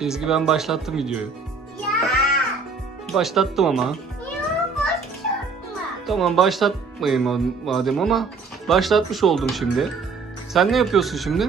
Ezgi ben başlattım videoyu. Ya. Başlattım ama. Ya başlatma. Tamam başlatmayayım ma- madem ama başlatmış oldum şimdi. Sen ne yapıyorsun şimdi?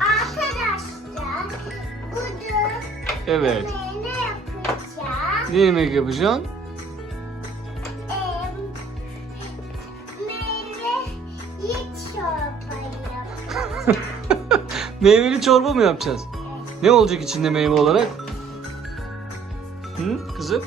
Arkadaşlar bugün Evet. ne yapacağım? Ne yemek yapacaksın? Em, meyve yiğit çorba yapacağım. Meyveli çorba mı yapacağız? Ne olacak içinde meyve olarak? Hı kızım?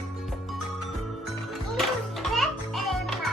Muz ve elma.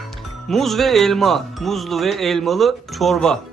Muz ve elma. Muzlu ve elmalı çorba.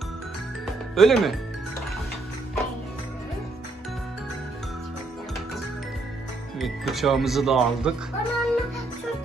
Öyle mi? Evet bıçağımızı da aldık. Ben onu çok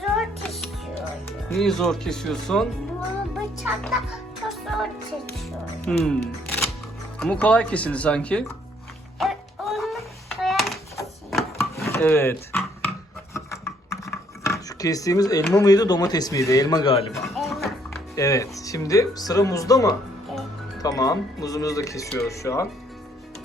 zor kesiyorum. Neyi zor kesiyorsun? Bunu bıçakla çok zor kesiyorum. Hmm. Ama kolay kesildi sanki. Evet. Şu kestiğimiz elma mıydı domates miydi? Elma galiba. Elma. Evet. Şimdi sıra muzda mı? Evet. Tamam. Muzumuzu da kesiyoruz şu an.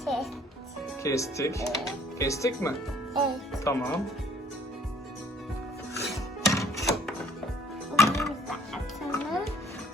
Kes. Kestik. Kestik mi? Evet. Tamam.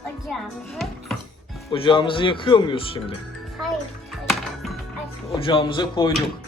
Ocağımızı. Ocağımızı yakıyor muyuz şimdi? Hayır. Ocağımıza koyduk.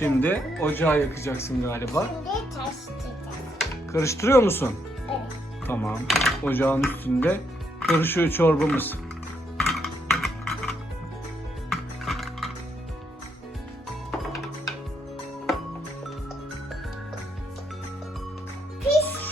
Şimdi, ocağı yakacaksın galiba. şimdi. Karıştırıyor musun? Evet. Tamam. Ocağın üstünde karışıyor çorbamız.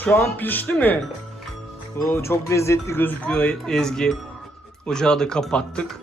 Şu an pişti mi? Oo, çok lezzetli gözüküyor Ezgi. Ocağı da kapattık.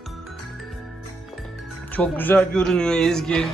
Çok güzel görünüyor Ezgi.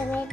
Yemek.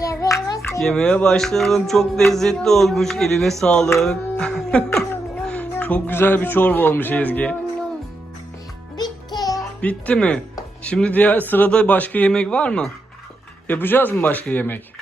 Yemeğimiz. Yemeğe başlayalım. Çok lezzetli olmuş. Eline sağlık. Çok güzel bir çorba olmuş Ezgi. Bitti. Bitti mi? Şimdi diğer sırada başka yemek var mı? Yapacağız mı başka yemek?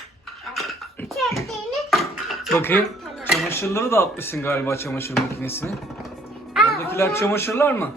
Bakayım. Çamaşırları da atmışsın galiba çamaşır makinesine. Oradakiler çamaşırlar mı?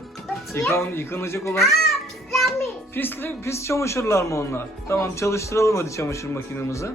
Yıkan, yıkanacak olan pislenmiş. Pis, pis çamaşırlar mı onlar? Tamam çalıştıralım hadi çamaşır makinemizi.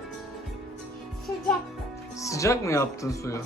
Sıcak. Sıcak mı yaptın suyu?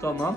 Tamam.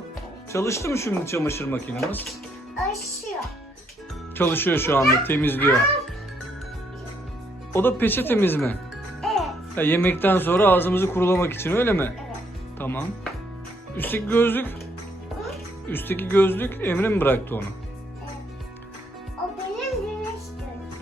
Çalıştı mı şimdi çamaşır makinemiz? Aşıyor. Çalışıyor şu anda temizliyor. O da peçetemiz mi? Evet. Ha, yemekten sonra ağzımızı kurulamak için öyle mi? Evet. Tamam. Üstteki gözlük? Üstteki gözlük Emre mi bıraktı onu?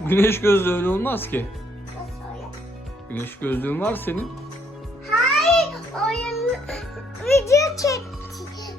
Güneş gözlüğü öyle olmaz ki. Nasıl? Güneş gözlüğün var senin. Hayır. Oyun video çekti.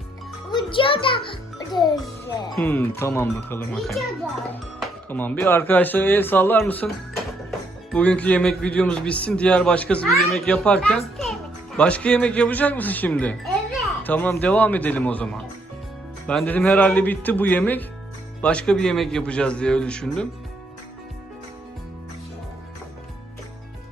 Videoda gözü. Hmm, tamam bakalım bakalım. Videoda. Tamam bir arkadaşlara el sallar mısın? Bugünkü yemek videomuz bitsin. Diğer başkası bir yemek yaparken. Başka yemek yapacak mısın şimdi? Evet. Tamam devam edelim o zaman. Ben dedim herhalde bitti bu yemek. Başka bir yemek yapacağız diye öyle düşündüm.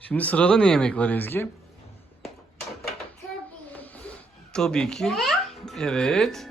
Şimdi sırada ne yemek var Ezgi? Tabii. Tabii ki. Evet.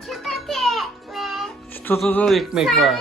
Çikolata ekmek. Şu tatalı ekmek var.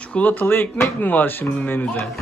Çikolatalı ekmek mi var şimdi menüde?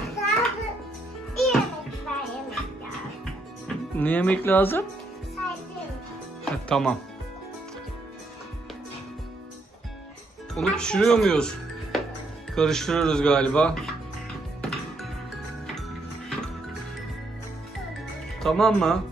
Ne yemek lazım? Ha, tamam. Onu pişiriyor muyuz? Karıştırıyoruz galiba. Tamam mı?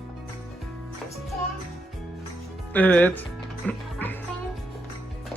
Evet.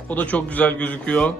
O da çok güzel gözüküyor.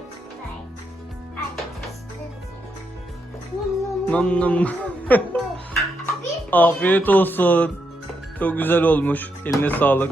Nam nam. Afiyet olsun. Çok güzel olmuş. Eline sağlık.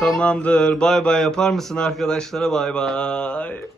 Tamamdır. Bay bay yapar mısın arkadaşlara? Bay bay.